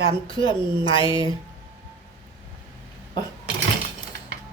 ยำเครื่องใน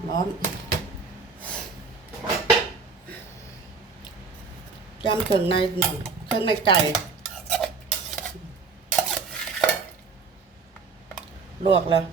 ร้อนยำเครื่องในเครื่องในไก่ลวกแล้ว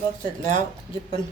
ลวกเสร็จแล้วหยิบมัน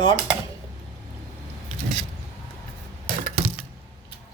ร้อน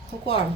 เขาก่อน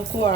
ขากลัว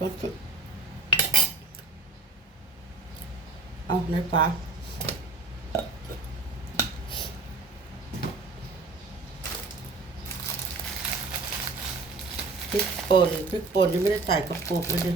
รถเอาในฟ้าพริกป่นพริกป่นยังไม่ได้ใส่กระปุกเลยดิ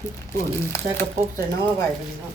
พริกป่นใส่กระปุกใส่น้ำไว้ไปเนาะ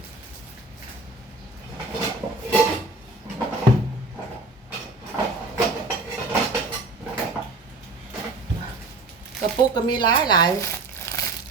ระปุกก็มีหลายหลาย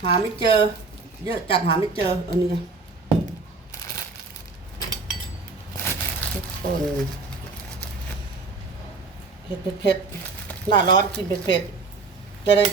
หาไม่เจอ เยอะจัดหาไม่เจออันนี้ไงทุกคนเผ็ดเผ็ดหน้าร้อนกินเผ็ดเผ็ดจะได้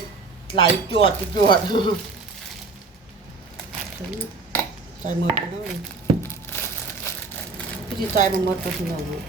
ไหลจวดจวดใส่หมดไปด้วยพี่จิตใจมันหมดไปทีเดียวเนา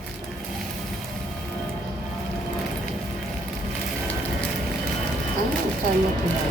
อ้าวใส่หมดเลย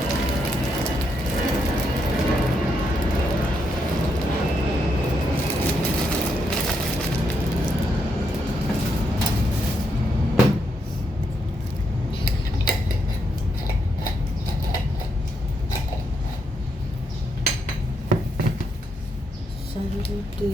ใส่โรตี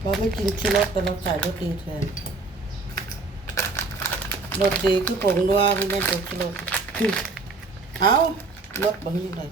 เราไม่กินชูรสแต่เราใส่โรตีแทน รสดีคือผงนัวมันเป็นตัวกิโลเอารสบางอย่างไร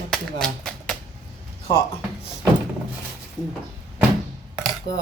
รสที่ว่าเคาะก็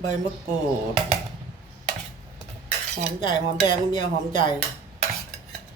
ใบมะกรูดหอมใหญ่หอมแดงมะเมียวหอมใหญ่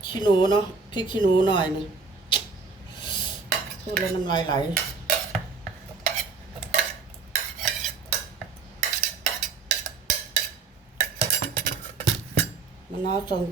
ขี้หนูเนาะพริกขี้หนูหน่อยนึงพูดแล้วน้ำลายไหล มะนาวสอง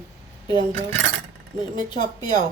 เปรียงเขาไม่ไม่ชอบเปรี้ยว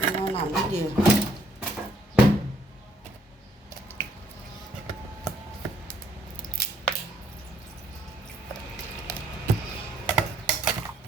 มะนาวหนามไม่ดี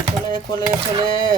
โคเลยคเลยคเลย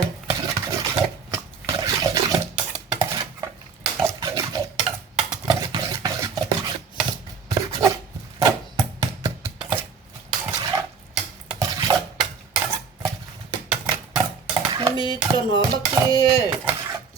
นมีต้นหอมบักซี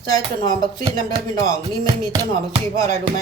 ใส่ต้นหอมบักซี่น้ำเด้อพี่น้อง นี่ไม่มีต้นหอมบักซี่เพราะอะไรรู้ไหม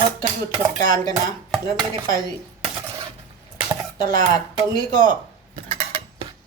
รถกันหยุดสงการกันนะแล้วไม่ได้ไปตลาดตรงนี้ก็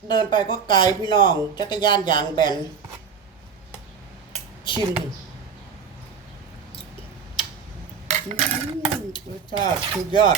เดินไปก็ไกลพี่น้อง จักรยานยางแบน ชิมดิอืมรสชาติสุดยอด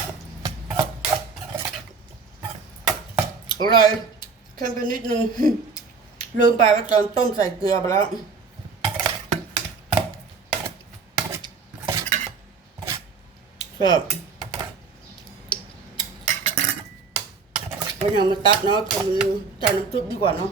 อร่อยเค็มไปนิดนึง ลืมไปว่าตอนต้มใส่เกลือไปแล้วครับก็ยังมาตักเนาะก็มือใส่น้ำซุปดีกว่าเนาะ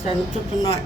ใส่น้ำซุปสักหน่อย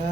อั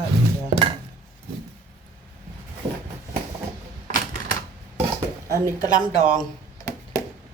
นนี้กระลำดอง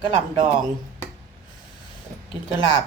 กระลำดอง กินกระลาบ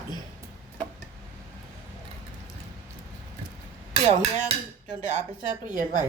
เปรี้ยวแห้งจนได้เอาไปแช่ตู้เย็นไว้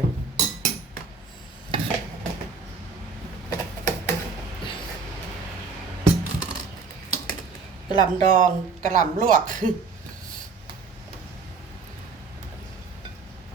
กระลำดองกระลำลวก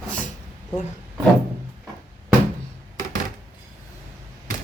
โอ้ย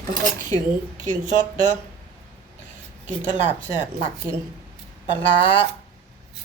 แล้วก็ขิงขิงสดเด้อ กินกระลาบแซ่บหมักกินปลาร้า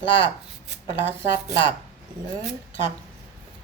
ลาบปลาร้าซับลาบเด้อครับ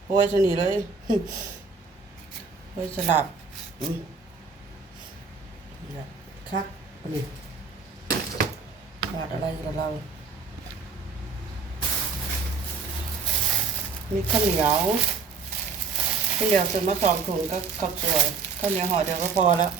โห้ยสนิเลยโห้ยสลับอืมนี่แหละครับอันนี้บาดอะไรกับเรา มีข้าวเหนียว ข้าวเหนียวซื้อมาสองถุงก็ข้าวสวยข้าวเหนียวห่อเดียวก็พอแล้ว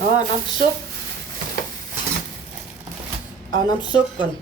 อ๋อน้ำซุป เอาน้ำซุปก่อน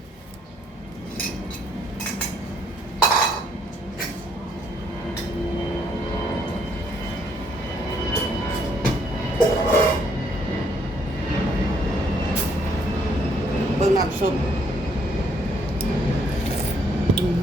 เบิ่งน้ำซุปอืม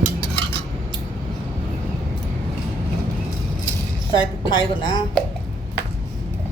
ใส่พริกไทยก่อนนะ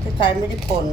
พริกไทยไม่ได้ป่น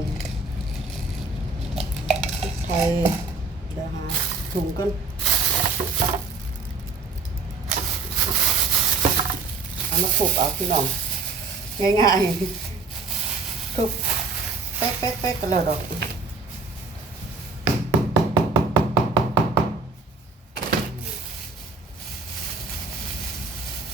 พริกไทยเดี๋ยวหาถุงกันเอามาผูกเอาพี่น้องง่ายๆทุบเป๊ะๆๆกันเลยดอก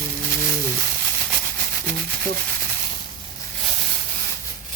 น้ำซุป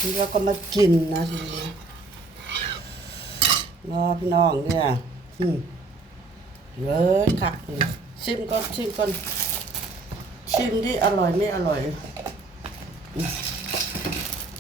นี่เราก็มากินนะทีนี้รอพี่น้องเนี่ยอืมเลยค่ะชิมก่อนชิมก่อนชิมที่อร่อยไม่อร่อย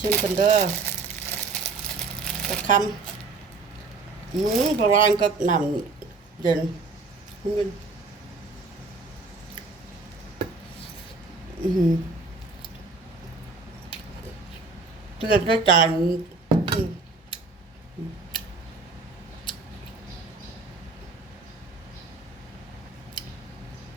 ชิมกันเด้อตะคำอืมโบราณกับน้ำเย็นอืม อืม เลือกด้วยจานอืม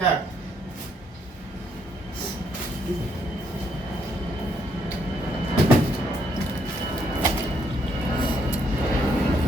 ครับ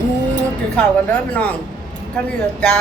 อืม กินข้าวกันเด้อพี่น้องท่านนี้จ้า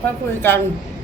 ค่อยคุยกัน